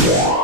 Wow.